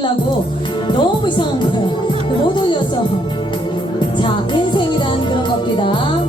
올리려고 너무 이상한 거야. 못 올렸어. 자, 인생이란 그런 겁니다.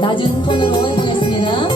낮은 톤으로 해보겠습니다.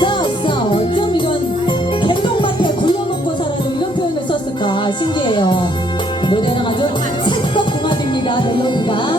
싸싸 좀 이런 개똥밭에 굴러먹고 살아도 이런 표현을 썼을까 신기해요. 노래는 아주 멜로디가. 자 앞에는 좀 세게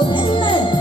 Amen.